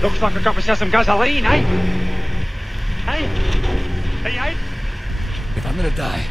Looks like I've got myself some gasoline, eh? Hey? Hey, hey? If I'm gonna die,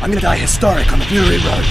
I'm gonna die historic on the Fury Road.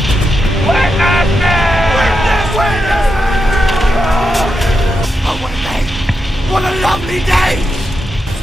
Witness me! Witness! Witness! Oh, what a day! What a lovely day!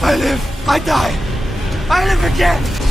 I live, I die, I live again!